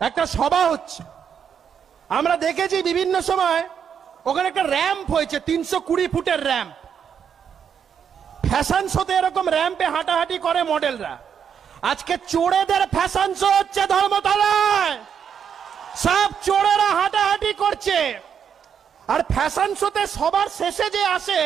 একটা সভা হচ্ছে। আমরা দেখেছি বিভিন্ন সময় ওখানে একটা র্যাম্প হয়েছে, তিনশো কুড়ি ফুটের র্যাম্প। ফ্যাশন শোতে এরকম র্যাম্পে হাঁটাহাঁটি করে মডেলরা। আজকে চোরেদের ফ্যাশন শো হচ্ছে ধর্মতলায়। সব চোরেরা হাঁটাহাঁটি করছে। আর ফ্যাশন শোতে সবার শেষে যে আসে,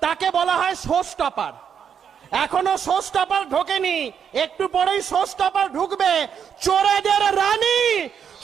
তাকে বলা হয় শো স্টপার। এখনও শো স্টপার ঢোকেনি, একটু পরেই শো স্টপার ঢুকবে। চোরেদের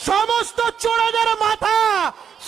সমস্ত চোরেদের মাথা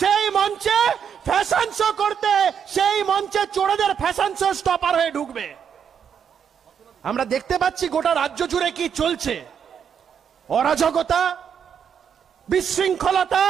সেই মঞ্চে ফ্যাশন শো করতে, সেই মঞ্চে চোরেদের ফ্যাশন শো স্টপার হয়ে ঢুকবে। আমরা দেখতে পাচ্ছি গোটা রাজ্য জুড়ে কি চলছে। অরাজকতা, বিশৃঙ্খলতা,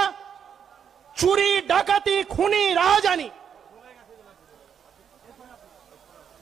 চুরি, ডাকাতি, খুনি, রাহাজানি।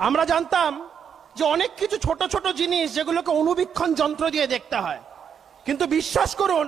আমরা জানতাম যে অনেক কিছু ছোট ছোট জিনিস যেগুলোকে অনুবীক্ষণ যন্ত্র দিয়ে দেখতে হয়। কিন্তু বিশ্বাস করুন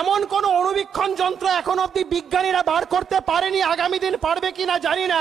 এমন কোন অনুবীক্ষণ যন্ত্র এখন অব্দি বিজ্ঞানীরা বার করতে পারেনি, আগামী দিন পারবে কিনা জানি না।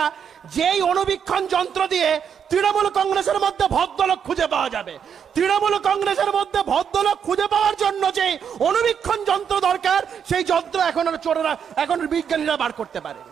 যেই অনুবীক্ষণ যন্ত্র দিয়ে তৃণমূল কংগ্রেসের মধ্যে ভদ্রলোক খুঁজে পাওয়া যাবে। তৃণমূল কংগ্রেসের মধ্যে ভদ্রলোক খুঁজে পাওয়ার জন্য যে অনুবীক্ষণ যন্ত্র দরকার, সেই যন্ত্র এখন চোরেরা, এখন বিজ্ঞানীরা বার করতে পারেনি।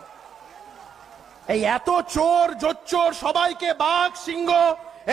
এই এত চোর, জোচ্চোর, সবাইকে বাঘ, সিংহ,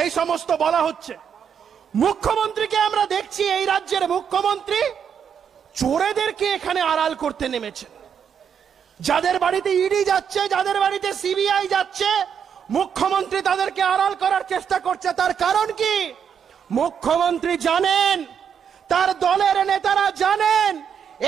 এই সমস্ত বলা হচ্ছে। মুখ্যমন্ত্রীকে আমরা দেখছি, এই রাজ্যের মুখ্যমন্ত্রী চোরেদেরকে এখানে আড়াল করতে নেমেছে। যাদের বাড়িতে ইডি যাচ্ছে, যাদের বাড়িতে সিবিআই যাচ্ছে, মুখ্যমন্ত্রী তাদেরকে আড়াল করার চেষ্টা করছে। তার কারণ কি? মুখ্যমন্ত্রী জানেন, তার দলের নেতারা জানেন,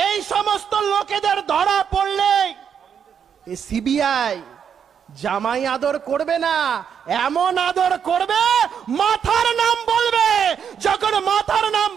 এই সমস্ত লোকেদের ধরা পড়লে সিবিআই জামাই আদর করবে না, এমন আদর করবে, মাথার নাম বলবে। যখন মাথার নাম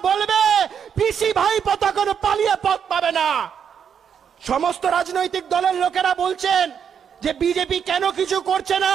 বলবে পিসি ভাই তখন পালিয়ে পথ পাবে না। সমস্ত রাজনৈতিক দলের লোকেরা বলছেন যে বিজেপি কেন কিছু করছে না?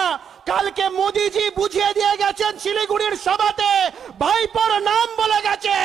কালকে মোদিজি বুঝিয়ে দিয়ে গেছেন শিলিগুড়ির সভাতে, ভাইপোর নাম বলে গেছে।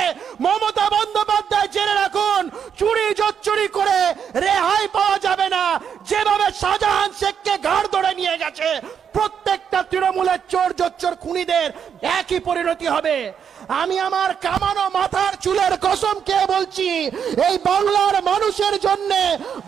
মমতা বন্দ্যোপাধ্যায় জেনে রাখুন, চুরি চুরি করে রেহাই পাওয়া যাবে না। যেভাবে শাহজাহান শেখকে ঘাড় ধরে তৃণমূলের চোর জোচ্চোর খুনিদের একই পরিণতি হবে। আমি আমার কামানো মাথার চুলের কসম কে বলছি, এই বাংলার মানুষের জন্য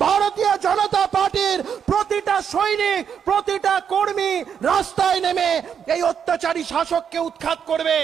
ভারতীয় জনতা পার্টির প্রতিটা সৈনিক, প্রতিটা কর্মী রাস্তায় নেমে এই অত্যাচারী শাসককে উৎখাত করবে।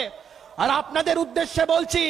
আর আপনাদের উদ্দেশ্যে বলছি,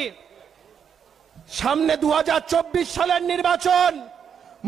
সামনে দু হাজার চব্বিশ সালের নির্বাচন,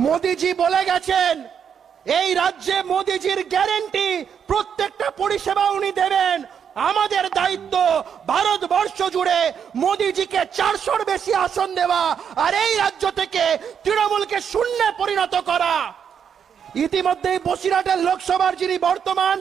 মোদিজি বলে গেছেন এই রাজ্যে মোদিজির গ্যারেন্টি প্রত্যেকটা পরিষেবা উনি দেবেন। আমাদের দায়িত্ব ভারতবর্ষ জুড়ে মোদিজিকে চারশোর বেশি আসন দেওয়া আর এই রাজ্য থেকে তৃণমূলকে শূন্যে পরিণত করা। ইতিমধ্যেই বসিরহাটের লোকসভার যিনি বর্তমান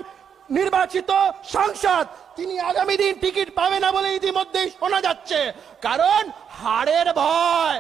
নির্বাচিত সাংসদ, তিনি আগামী দিন টিকিট পাবে না বলে ইতিমধ্যেই শোনা যাচ্ছে। কারণ হারের ভয়,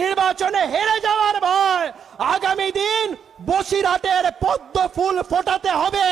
নির্বাচনে হেরে যাওয়ার ভয়। আগামী দিন বসিরহাটের পদ্ম ফুল ফোটাতে হবে।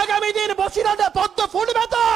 আগামী দিন বসিরহাটে পদ্ম ফুটবে তো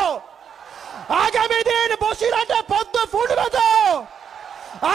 আগামী দিন বসিরহাটে পদ্ম ফুটবে তো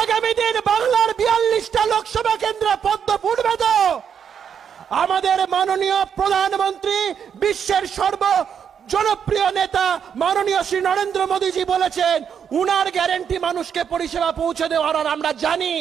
আগামী দিন বাংলার বিয়াল্লিশটা লোকসভা কেন্দ্রে পদ্ম ফুটবে তো আমাদের মাননীয় প্রধানমন্ত্রী বিশ্বের সর্ব জনপ্রিয় নেতা মাননীয় শ্রী নরেন্দ্র মোদীজি বলেছেন, উনার গ্যারেন্টি মানুষকে পরিষেবা পৌঁছে দেওয়ার, আর আমরা জানি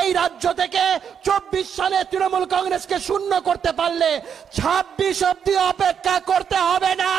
এই রাজ্য থেকে চব্বিশ সালে তৃণমূল কংগ্রেসকে শূন্য করতে পারলে ছাব্বিশ অব্দি অপেক্ষা করতে হবে না।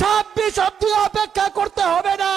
ছাব্বিশ অব্দি অপেক্ষা করতে হবে না।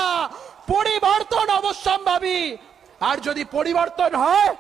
পরিবর্তন অবশ্যম্ভাবী। আর যদি পরিবর্তন হয়,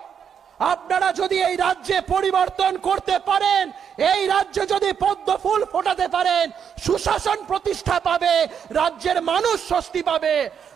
আপনারা যদি এই রাজ্যে পরিবর্তন করতে পারেন এই রাজ্যে যদি পদ্ম ফুল ফোটাতে পারেন, সুশাসন প্রতিষ্ঠা পাবে, রাজ্যের মানুষ স্বস্তি পাবে।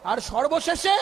আর সর্বশেষে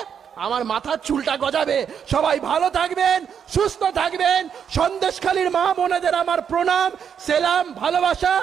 আমার মাথার চুলটা গজাবে। সবাই ভালো থাকবেন, সুস্থ থাকবেন। সন্দেশখালীর মা বোনেদের আমার প্রণাম, সেলাম, ভালোবাসা।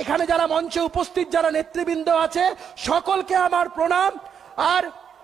এখানে যারা মঞ্চে উপস্থিত, যারা নেতৃবৃন্দ আছে, সকলকে আমার প্রণাম। আর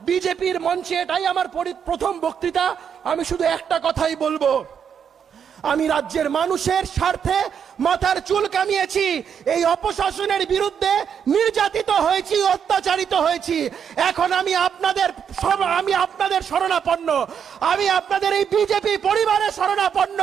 বিজেপির মঞ্চে এটাই আমার প্রথম বক্তৃতা। আমি শুধু একটা কথাই বলব। আমি রাজ্যের মানুষের স্বার্থে মাথার চুল কামিয়েছি। এই অপশাসনের বিরুদ্ধে নির্যাতিত হয়েছি, অত্যাচারিত হয়েছি। এখন আমি আপনাদের আমি আপনাদের শরণাপন্ন। আমি আপনাদের এই বিজেপি পরিবারের শরণাপন্ন।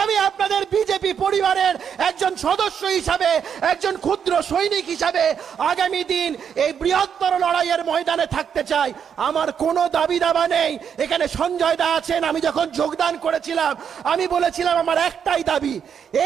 আমি আপনাদের বিজেপি পরিবারের একজন সদস্য হিসাবে, একজন ক্ষুদ্র সৈনিক হিসাবে আগামী দিন এই বৃহত্তর লড়াইয়ের ময়দানে থাকতে চাই। আমার কোনো দাবি দাবা নেই। এখানে সঞ্জয় দা আছেন, আমি যখন যোগদান করেছিলাম, আমি বলেছিলাম আমার একটাই দাবি,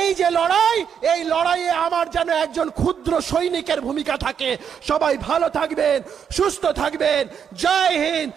এই যে লড়াই, এই লড়াইয়ে আমার যেন একজন ক্ষুদ্র সৈনিকের ভূমিকা থাকে। সবাই ভালো থাকবেন, সুস্থ থাকবেন। জয় হিন্দ।